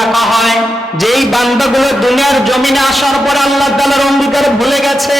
রাখা হয়। যেই বান্দাগুলো দুনিয়ার জমিনে আসার পর আল্লাহ তাআলার অঙ্গীকার ভুলে গেছে,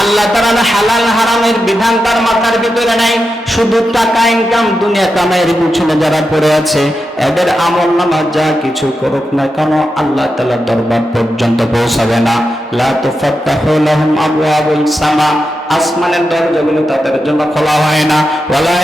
আল্লাহ তাআলা হালাল হারামের বিধান তার মাথার ভিতরে নাই। শুধু টাকা ইনকাম দুনিয়া কামাইয়ের পিছনে যারা পড়ে আছে, এদের আমল নামা যা কিছু করুক না কেন আল্লাহ তাআলার দরবার পর্যন্ত পৌঁছাবে না। লা তুফাত্তাহু লাহুম আবওয়াবুল সামা, আসমানের দরজাগুলো তাদের জন্য খোলা হয় না। ওয়ালা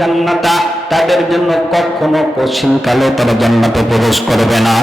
জান্নাতা তাদের জন্য কখনো পশ্চিমকালে তারা জান্নাতে প্রবেশ করবে না।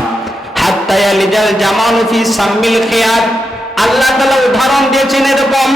হাত্তা ইয়ালিজাল জামালু ফি সাম্মিল খিয়াত। আল্লাহ তাআলা উদাহরণ দিয়েছেন এরকম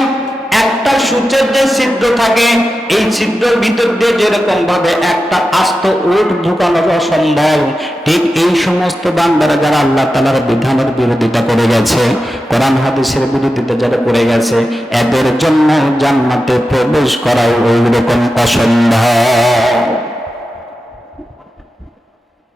একটা সূচের যে ছিদ্র থাকে, এই ছিদ্রের ভিতর দিয়ে যেরকম ভাবে একটা আস্ত উট ঢুকানো অসম্ভব ঠিক এই সমস্ত বান্দারা যারা আল্লাহ তালার বিধানের বিরোধিতা করে গেছে, কোরআন হাদিসের বিরোধিতা যারা করে গেছে, এদের জন্য জান্নাতে প্রবেশ করা ওই রকম অসম্ভব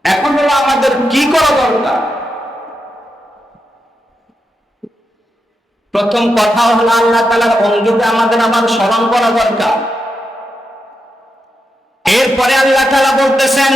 এখন হলো আমাদের কি করা দরকার? প্রথম কথা হলো আল্লাহ তালার অঙ্গিতে আমাদের আবার স্মরণ করা দরকার। এরপরে আল্লাহ তালা বলতেছেন,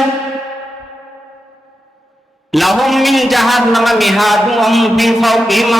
লাহুম মিন জাহান্নামা মিহাদুম ফাওকিহিম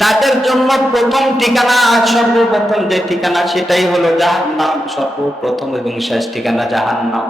তাদের জন্য প্রথম ঠিকানা, সর্বপ্রথম যে ঠিকানা, সেটাই হলো জাহান্নাম। সর্বপ্রথম এবং শেষ ঠিকানা জাহান্নাম।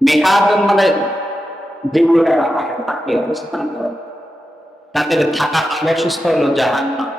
মিহাদুম মানে তাদের থাকার আবাসস্থ হলো জাহান্নাম।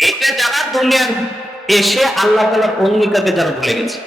এটা যারা দুনিয়ার এসে আল্লাহ তালার অঙ্গীকারকে যারা ভুলে গেছে।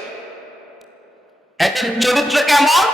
এদের চরিত্র কেমন?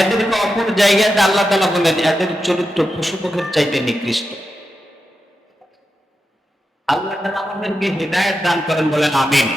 এদেরকে অপর জায়গাতে আল্লাহ তালা বলেন, এদের চরিত্র পশু পক্ষের চাইতে নিকৃষ্ট। আল্লাহ তালা আমাদেরকে হৃদায়ত দান করেন বলেন, আমিন।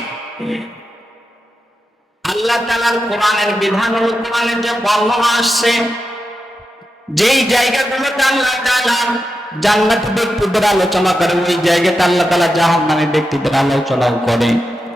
আল্লাহ তালার কোরআনের বিধান হল কোরআনের যে বর্ণনা আসছে, যেই জায়গাগুলোতে আল্লাহ তাআলা জান্নাতি ব্যক্তিদের আলোচনা করে, ওই জায়গাতে আল্লাহ জাহান্নামী ব্যক্তিদের আলোচনাও করে।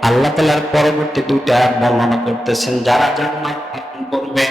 আল্লাহ তাআলার পরবর্তী দুইটা বর্ণনা করতেছেন, যারা জান্নাত করবে,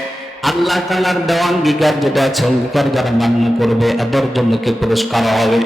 আল্লাহ তাআলার দেওয়া অঙ্গীকার যেটা আছে, অঙ্গীকার যারা মান্য করবে, এদের জন্য কি পুরস্কার হবে?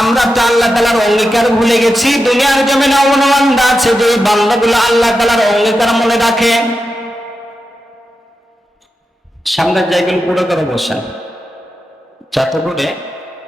আমরা তো আল্লাহ তালার অঙ্গীকার ভুলে গেছি, দুনিয়ার জমিনে অনুমান আছে যে এই বান্দাগুলো আল্লাহ তালার অঙ্গীকার মনে রাখে। সামনের জায়গাগুলো পুরো করে বসেন। যাতে করে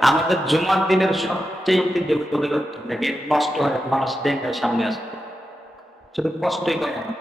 আমাদের জুমার দিনের সবচেয়ে যে প্রতিরোধ থেকে, নষ্ট হয়, মানুষ দেখে সামনে আসবে শুধু কষ্টই কথা না।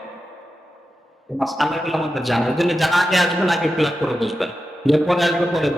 ওই জন্য জানা আগে আসবেন আগে করে বসবেন। যে পরে আসবে, পরে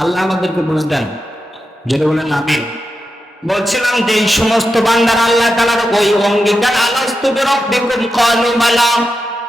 আল্লাহ আমাদেরকে বুঝ দেন। যেটা বলেন আমি বলছিলাম যে এই সমস্ত বান্দার আল্লাহ তালার ওই অঙ্গীকার, আলাস্তু বিরব্বিকুম ক্বালু বালা,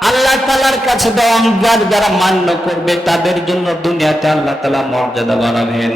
আল্লাহ তালার কাছে দেওয়া অঙ্গীকার যারা মান্য করবে, তাদের জন্য দুনিয়াতে আল্লাহ তালা মর্যাদা বাড়াবেন।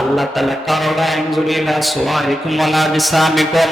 আল্লাহ তালা কারোলা আঙ্গুলিলা সুয়ারিকুম বিসামিকুম।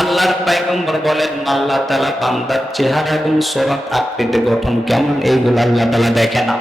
আল্লাহর পয়গম্বর বলেন, আল্লাহ তালা বান্দার চেহারা এবং সুরাত আকৃতি গঠন কেমন, এইগুলো আল্লাহ তালা দেখে না।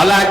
আল্লাহ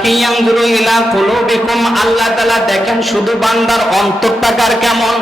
তাআলা দেখেন শুধু বান্দার অন্তরটা কার কেমন?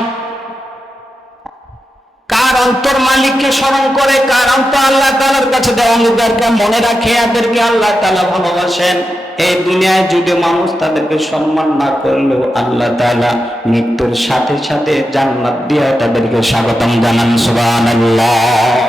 কার অন্তর মালিককে স্মরণ করে, কার অন্তর আল্লাহ তাআলার কাছে অঙ্গীকারকে মনে রাখে এদেরকে আল্লাহ তাআলা ভালোবাসেন। এই দুনিয়ায় যদি মানুষ তাদেরকে সম্মান না করলেও আল্লাহ তাআলা মৃত্যুর সাথে সাথে জান্নাত দিয়ে তাদেরকে স্বাগতম জানান, সুবহানাল্লাহ।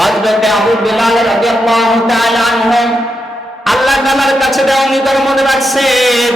হযরত আবু বিলাল রাদিয়াল্লাহু আল্লাহ তালার কাছে দেওয়া অঙ্গীকার মনে রাখছেন।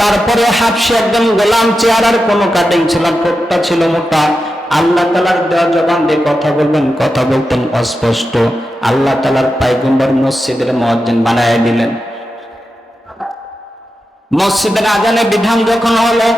তারপরে হাফসি একদম গোলাম চেহারার কোনো কাটিং ছিল ঠোঁটটা ছিল মোটা। আল্লাহ তালার দেওয়া জবান দিয়ে কথা বলবেন, কথা বলতেন অস্পষ্ট। আল্লাহ তালার পাইগম্বর মসজিদের মসজিদ বানায় দিলেন। মসজিদের আজানে বিধান যখন হলো,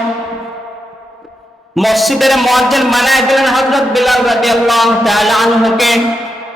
মসজিদের মসজিদ বানায় দিলেন হযরত বিলাল রাদিয়াল্লাহু তাআলা আনহুকে।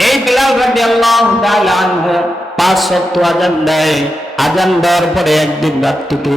এই বিলাল রাদিয়াল্লাহু তাআলা আনহু পাঁচ ওয়াক্ত আজান দেয়। আজান দেওয়ার পরে একদিন রাত্রিতে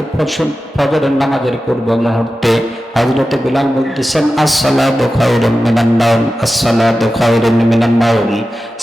ফজরের নামাজের পূর্ব মুহূর্তে হজরতে বিলাল বলতেছেন, আসসালাতু খায়রুম মিনান নাওম, আসসালাতু খায়রুম মিনান নাওম।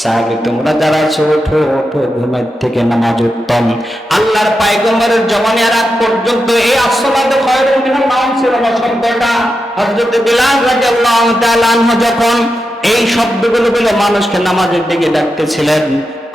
সাহাবী, তোমরা যারা আছো, ওঠো ওঠো, ঘুমের থেকে নামাজ উত্তম। আল্লাহর পায়গম্বরের জমানে রাত পর্যন্ত এই মিনান নাওম ছিল না শব্দটা। হযরত বিলাল রাদিয়াল্লাহু তাআলা যখন এই শব্দগুলো বলে মানুষকে নামাজের দিকে ডাকতেছিলেন।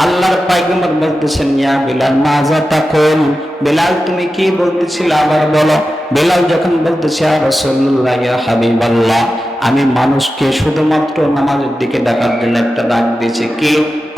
আল্লাহর পাইগম্বর বলতেছেন, ইয়া বিলাল মাজা তাকুল বিলাল, তুমি কি বলতেছিলে? আবার বলো। বিলাল যখন বলতেছে আর রাসূলুল্লাহ, ইয়া হাবিবাল্লাহ। আমি মানুষকে শুধুমাত্র নামাজের দিকে ডাকার জন্য একটা ডাক দিয়েছি, কি?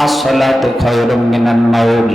আসসালাতু খায়রুম মিনান নাওম।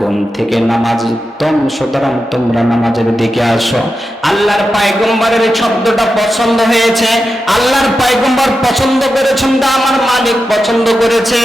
ঘুম থেকে নামাজ উত্তম, সুতরাং তোমরা নামাজের দিকে আসো। আল্লাহর পায়গম্বরের শব্দটা পছন্দ হয়েছে। আল্লাহর পায়গম্বর পছন্দ করেছেন তা আমার মালিক পছন্দ করেছে।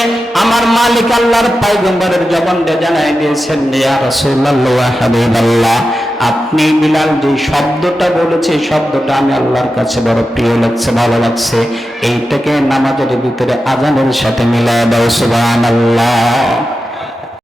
আমার মালিক আল্লাহর পায়গম্বরের জবানটা জানাই দিয়েছেন, ইয়া রাসূলুল্লাহ, হাবিবাল্লাহ। আপনি বিলাল যে শব্দটা বলেছে শব্দটা আমি আল্লাহর কাছে বড় প্রিয় লাগছে, ভালো লাগছে। এইটাকে নামাজের ভিতরে আজানের সাথে মিলায় দাও, সুবহানাল্লাহ।